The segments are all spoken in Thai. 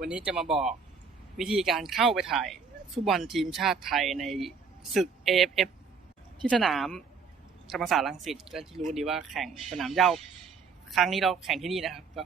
วันนี้จะมาบอกวิธีการเข้าไปถ่ายฟุตบอลทีมชาติไทยในศึก AFF ที่สนามธรรมศาสตร์รังสิตก็ที่รู้ดีว่าแข่งสนามเย้าครั้งนี้เราแข่งที่นี่นะครับ ก็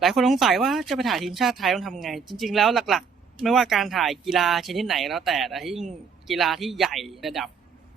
หลายคนสงสัยว่าจะไปถ่ายทีมชาติไทยต้องทำไง จริง ๆ แล้วหลักๆ ไม่ว่าการถ่ายกีฬาชนิดไหนแล้วแต่แต่ยิ่งกีฬาที่ใหญ่ระดับ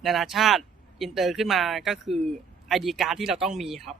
นานาชาติอินเตอร์ขึ้นมาก็คือ ID card ที่เราต้องมีครับ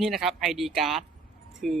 นี่นะครับ ID card คือ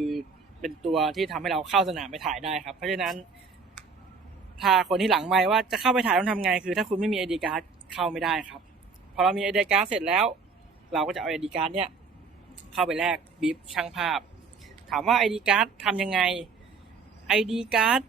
เป็นตัวที่ทำให้เราเข้าสนามไปถ่ายได้ครับ เพราะฉะนั้น ถ้าคนที่หลังไม่ว่าจะเข้าไปถ่ายต้องทำไง คือ ถ้าคุณไม่มี ID card เข้าไม่ได้ครับ พอเรามี ID card เสร็จแล้ว เราก็จะเอา ID card เนี่ยเข้าไปแลกบีบช่างภาพ ถามว่า ID card ทำยังไง ID card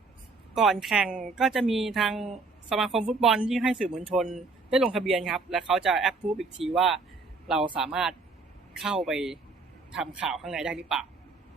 ก่อนแข่งก็จะมีทางสมาคมฟุตบอลที่ให้สื่อมวลชนได้ลงทะเบียนครับ และเขาจะแอปพูฟอีกทีว่าเราสามารถเข้าไปทำข่าวข้างในได้หรือเปล่า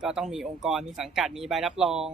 ก็ต้องมีองค์กรมีสังกัดมีใบรับรอง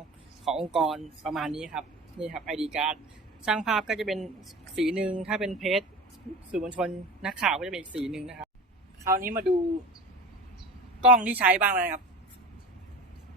ขององค์กรประมาณนี้ครับนี่ครับ ID card ช่างภาพก็จะเป็นสีหนึ่งถ้าเป็นเพจสื่อมวลชนนักข่าวก็จะเป็นอีกสีหนึ่งนะครับ คราวนี้มาดูกล้องที่ใช้บ้างนะครับ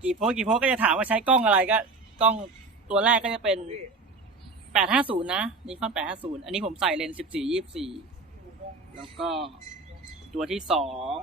กี่โพสกี่โพสก็จะถามว่าใช้กล้องอะไรก็กล้องตัวแรกก็จะเป็น850นะนิคอน850อันนี้ผมใส่เลนส์14 24แล้วก็ตัวที่สอง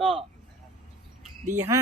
ก็ D5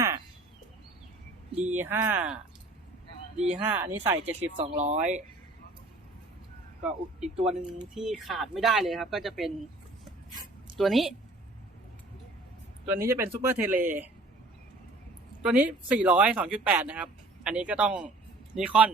D5 D5 อันนี้ใส่70 200ก็อีกตัวหนึ่งที่ขาดไม่ได้เลยครับ ก็จะเป็นตัวนี้ ตัวนี้จะเป็นซูเปอร์เทเลตัวนี้400 2.8นะครับ อันนี้ก็ต้องนิคอน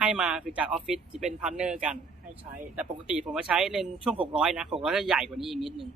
ให้มาคือจากออฟฟิศที่เป็นพาร์ทเนอร์กันให้ใช้ แต่ปกติผมมาใช้เลนช่วง600นะ600จะใหญ่กว่านี้อีกนิดนึง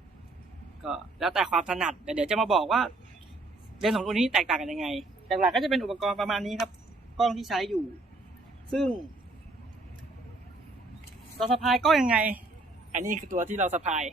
ก็แล้วแต่ความถนัดแต่เดี๋ยวจะมาบอกว่า เลนส์ของตัวนี้แตกต่างกันยังไงหลักๆก็จะเป็นอุปกรณ์ประมาณนี้ครับ กล้องที่ใช้อยู่ ซึ่งเราสะพายกล้องยังไง อันนี้คือตัวที่เราสะพาย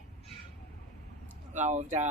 เราจะ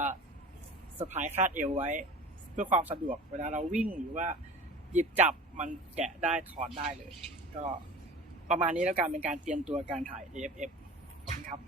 สะพายคาดเอวไว้ เพื่อความสะดวกเวลาเราวิ่งหรือว่าหยิบจับมันแกะได้ถอดได้เลย ก็ประมาณนี้แล้วกันเป็นการเตรียมตัวการถ่าย AFF ขอบคุณครับ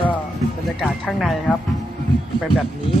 ก็บรรยากาศข้างในครับ เป็นแบบนี้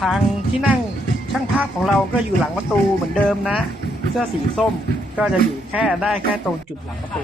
ทางที่นั่งช่างภาพของเราก็อยู่หลังประตูเหมือนเดิมนะ เสื้อสีส้มก็จะอยู่แค่ได้แค่ตรงจุดหลังประตู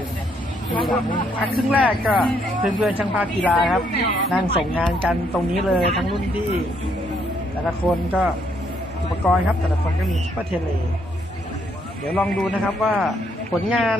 ทีหลังพักครึ่งแรกก็เพื่อนๆช่างภาพกีฬาครับ นั่งส่งงานกันตรงนี้เลยทั้งรุ่นพี่ แต่ละคนก็อุปกรณ์ครับแต่ละคนก็มีซุปเปอร์เทเลเดี๋ยวลองดูนะครับว่าผลงาน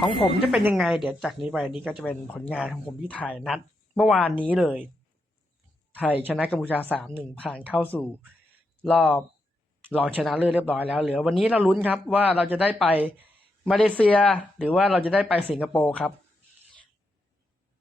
ของผมจะเป็นยังไง เดี๋ยวจากนี้ไปนี้ก็จะเป็นผลงานของผมที่ถ่ายนัด เมื่อวานนี้เลย ไทยชนะกัมพูชาสามหนึ่งผ่านเข้าสู่รอบรองชนะเลิศเรียบร้อยแล้ว เหลือวันนี้เราลุ้นครับว่าเราจะได้ไปมาเลเซีย หรือว่าเราจะได้ไปสิงคโปร์ครับ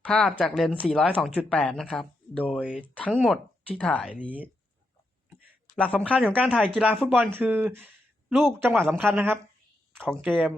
ภาพจากเลนส์ 402.8 นะครับ โดยทั้งหมดที่ถ่ายนี้ หลักสำคัญของการถ่ายกีฬาฟุตบอลคือ ลูกจังหวะสำคัญนะครับ ของเกม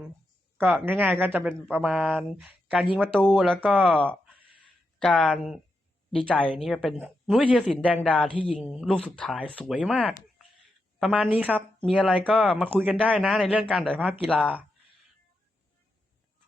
ก็ง่ายๆก็จะเป็นประมาณการยิงประตูแล้วก็การ ดีใจนี่เป็นนุ้ยเทียสินแดงดาที่ยิงลูกสุดท้ายสวยมาก ประมาณนี้ครับ มีอะไรก็มาคุยกันได้นะในเรื่องการถ่ายภาพกีฬา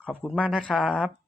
ขอบคุณมากนะครับ